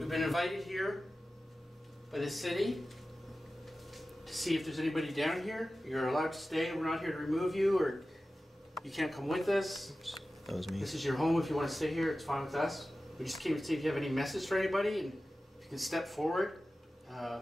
We've been invited here by the city to see if there's anybody down here. You're allowed to stay. We're not here to remove you or you can't come with us. That was me. This is your home. If you want to stay here, it's fine with us. We just came to see if you have any message for anybody and if you can step forward, uh,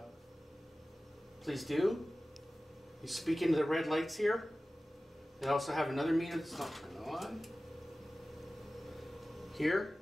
please do. You speak into the red lights here. They also have another meter that's not turned on. Here.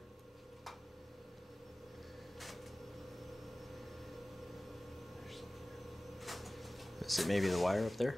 Is it maybe the wire up there?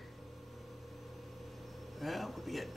That would be it.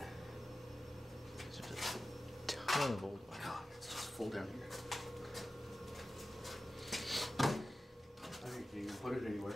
There's a ton of old wire. God, it's just full down here. I think you can put it anywhere.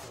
Oh.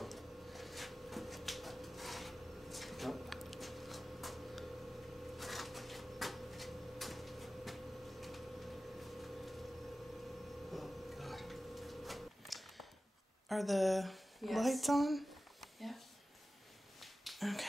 Nope. Oh, God. Are the Yes. lights on? Yeah. Okay.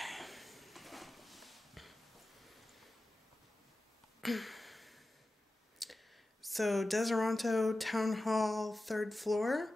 So, Deseronto Town Hall, third floor.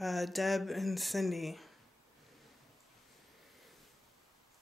Uh, Deb and Cindy.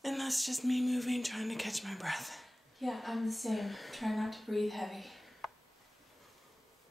And that's just me moving, trying to catch my breath. Yeah, I'm the same. Try not to breathe heavy.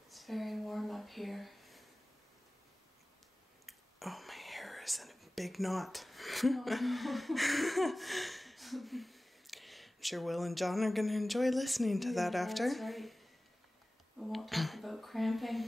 It's very warm up here. Oh, my hair is in a big knot. I'm sure Will and John are going to enjoy listening to that after. That's right. We won't talk about cramping.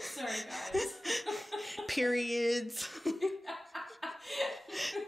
Sorry, guys. Periods,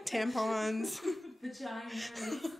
tampons. Vaginas.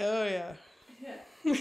Oh, yeah. Yeah.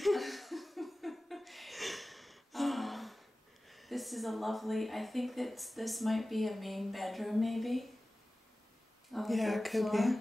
Uh, this is a lovely. I think that this might be a main bedroom, maybe. Yeah, it could floor. be.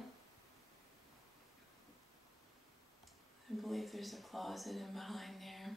I believe there's a closet in behind there.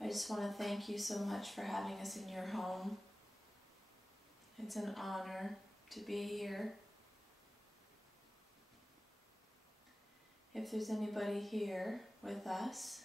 I just want to thank you so much for having us in your home. It's an honor to be here. If there's anybody here with us,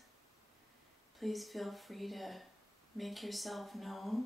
please feel free to make yourself known.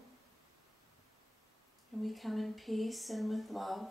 And we come in peace and with love.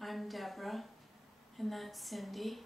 I'm Deborah, and that's Cindy.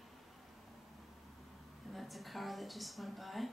And that's a car that just went by.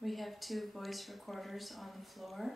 We have two voice recorders on the floor.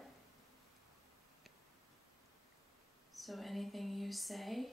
So anything you say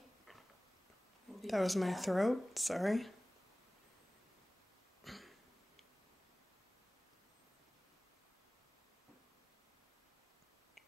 will be That was my up. throat. Sorry.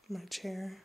My chair.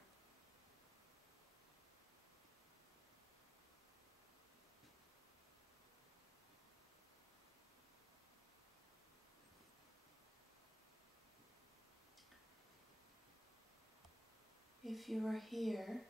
If you are here,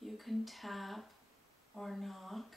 you can tap or knock.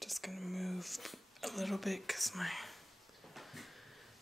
Just gonna move a little bit because my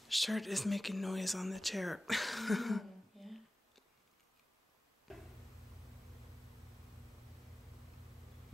shirt is making noise on the chair. Hmm. Yeah.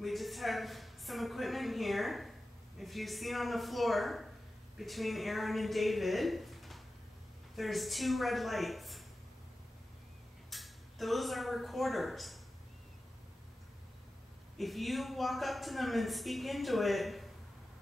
We just have some equipment here. If you see on the floor between Aaron and David, there's two red lights. Those are recorders. If you walk up to them and speak into it,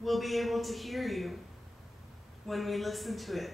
we'll be able to hear you when we listen to it.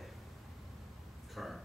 Car.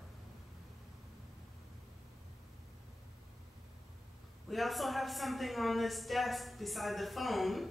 We also something on this desk beside the phone.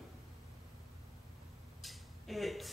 It,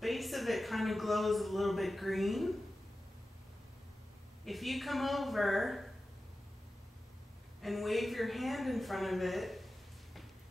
base of it kind of glows a little bit green. If you come over and wave your hand in front of it,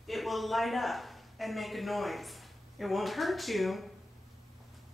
it will light up and make a noise. It won't hurt you.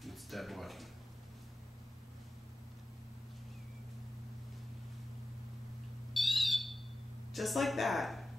It's dead watching. Just like that.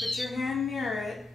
Put your hand near it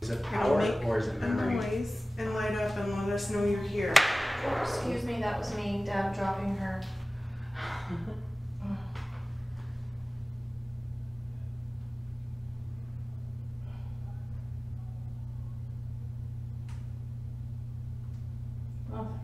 Is it And power make or is it a memory? noise and light up and let us know you're here. Oh, excuse me, that was me, Deb dropping her. Well,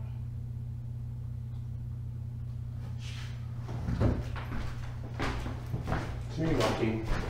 It's me, Lucky. I'm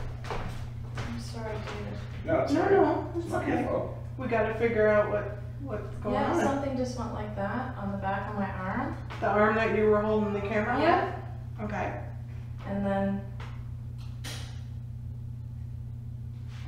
sorry, David. No, it's No, alright. no, It's it's not your okay. fault. We gotta figure out what, what's going on. Yeah, on. something just went like that on the back of my arm. The arm that you were holding the camera Yeah. with? Okay. And then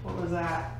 What was that?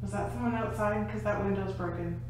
Was that someone outside? Because that window's broken.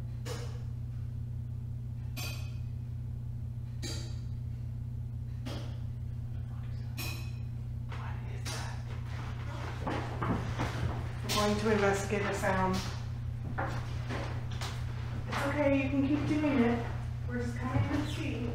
Going to investigate the sound. It's okay, you can keep doing it. We're just coming to see.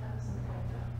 that was something like that.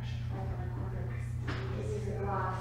I should find the recorder 'cause this is off.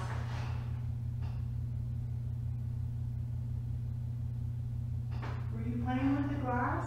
Were you playing with the glass?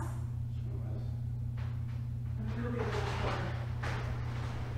Let me go get the recorder.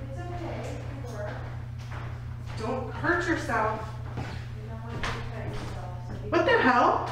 It's okay, it can work. Don't hurt yourself. You don't want to cut yourself. So be What the hell?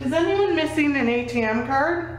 Is anyone missing an ATM card?